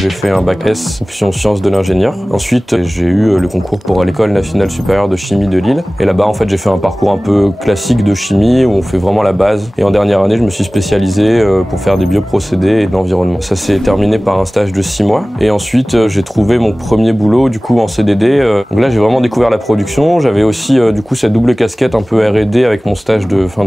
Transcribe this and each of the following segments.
J'ai fait un bac S, option sciences de l'ingénieur. Ensuite, j'ai eu le concours pour l'école nationale supérieure de chimie de Lille. Et là-bas, en fait, j'ai fait un parcours un peu classique de chimie où on fait vraiment la base. Et en dernière année, je me suis spécialisé euh, pour faire des bioprocédés et de l'environnement. Ça s'est terminé par un stage de six mois. Et ensuite, euh, j'ai trouvé mon premier boulot, du coup, en CDD. Euh. Donc là, j'ai vraiment découvert la production. J'avais aussi, du coup, cette double casquette un peu R&D avec mon stage de fin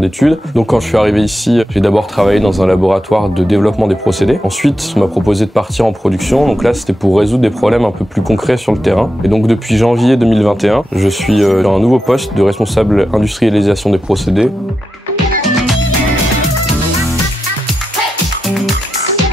d'études. Donc quand je suis arrivé ici, j'ai d'abord travaillé dans un laboratoire de développement des procédés. Ensuite, on m'a proposé de partir en production. Donc là, c'était pour résoudre des problèmes un peu plus concrets sur le terrain. Et donc depuis janvier 2021, je suis dans un nouveau poste de responsable industrialisation des procédés.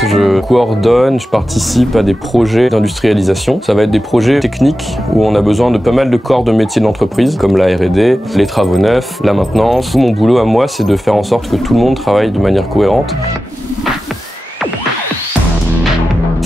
Je coordonne, je participe à des projets d'industrialisation. Ça va être des projets techniques où on a besoin de pas mal de corps de métiers de l'entreprise, comme la R&D, les travaux neufs, la maintenance. Tout mon boulot à moi, c'est de faire en sorte que tout le monde travaille de manière cohérente.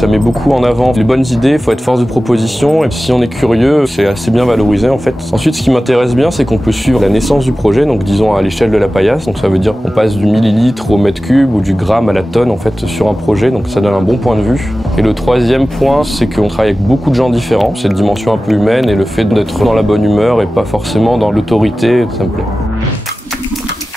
Ça met beaucoup en avant les bonnes idées, il faut être force de proposition et si on est curieux, c'est assez bien valorisé en fait. Ensuite, ce qui m'intéresse bien, c'est qu'on peut suivre la naissance du projet, donc disons à l'échelle de la paillasse. Donc ça veut dire qu'on passe du millilitre au mètre cube ou du gramme à la tonne en fait sur un projet, donc ça donne un bon point de vue. Et le troisième point, c'est qu'on travaille avec beaucoup de gens différents, cette dimension un peu humaine et le fait d'être dans la bonne humeur et pas forcément dans l'autorité, ça me plaît.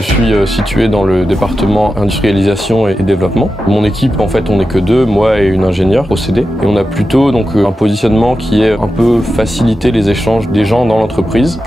Suis euh, situé dans le département industrialisation et développement. Mon équipe, en fait, on n'est que deux, moi et une ingénieure procédé. Et on a plutôt donc euh, un positionnement qui est un peu faciliter les échanges des gens dans l'entreprise.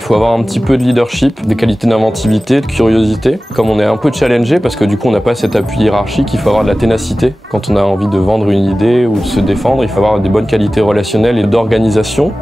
Il faut avoir un petit peu de leadership, des qualités d'inventivité, de curiosité. Comme on est un peu challengé, parce que du coup on n'a pas cet appui hiérarchique, il faut avoir de la ténacité. Quand on a envie de vendre une idée ou de se défendre, il faut avoir des bonnes qualités relationnelles et d'organisation.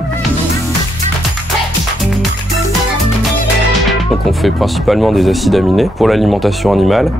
Donc on fait principalement des acides aminés pour l'alimentation animale.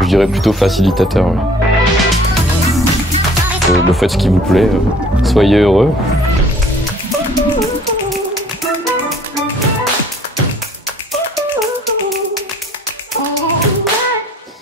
Je dirais plutôt facilitateur. Euh, faites ce qui vous plaît, euh, soyez heureux.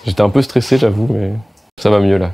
J'étais un peu stressé, j'avoue, mais ça va mieux là.